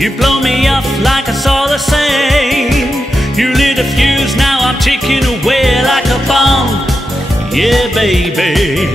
You blow me off like it's all the same. You lit a fuse, now I'm ticking away like a bomb. Yeah, baby.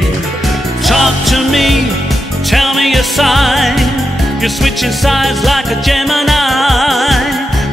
Talk to me, tell me a sign. You're switching sides like a Gemini.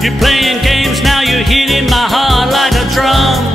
You're playing games, now you're hitting my heart like a drum.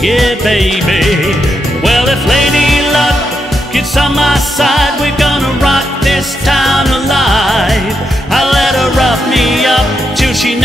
Yeah, baby. Well, if Lady Luck gets on my side,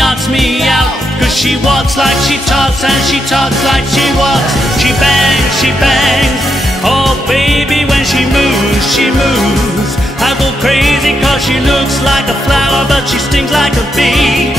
knocks me out. Cause she walks like she talks and she talks like she walks. She bangs, she bangs. Oh baby, when she moves, she moves. I go crazy cause she looks like a flower, but she stings like a bee.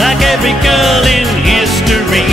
Like every girl in history.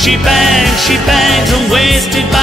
She bangs, she bangs, I'm wasted by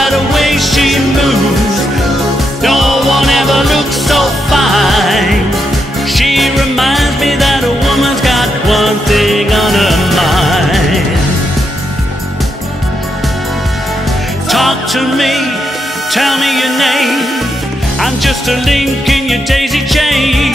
I'm just a link in your daisy chain.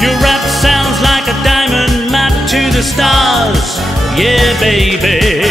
Your rap sounds like a diamond map to the stars. Yeah, baby.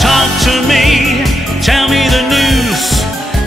Talk to me, tell me the news.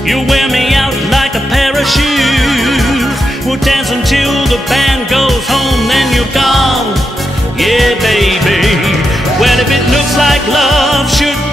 You wear me out like a pair of shoes. We'll dance until the band goes home, then you're gone. Yeah, baby. Well, if it looks like love should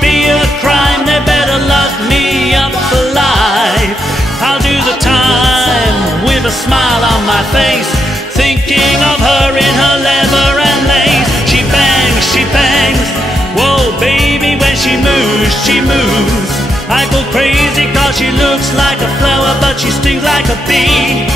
she looks like a flower, but she stings like a bee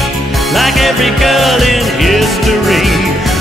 like every girl in history.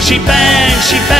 She bangs, she bangs,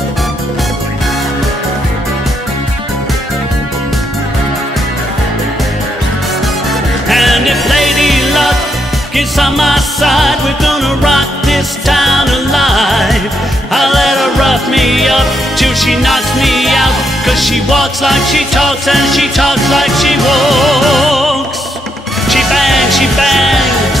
gets on my side, we're gonna rock this town alive. I'll let her rough me up till she knocks me out. Cause she walks like she talks and she talks like she walks. She bangs, she bangs.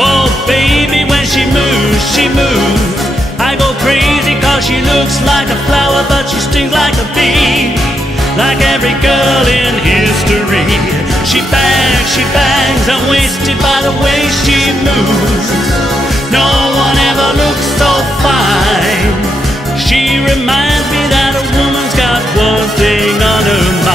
Oh, baby, when she moves, she moves. I go crazy cause she looks like a flower, but she stings like a bee. Like every girl in history. She bangs, she bangs, I'm wasted by the way she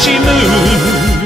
she moved.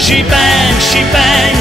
She banged, she banged.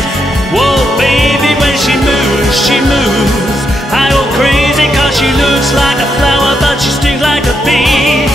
Whoa, baby, when she moves, she moves. I go crazy cause she looks like a flower, but she stings like a bee.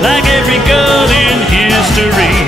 Like every girl in history.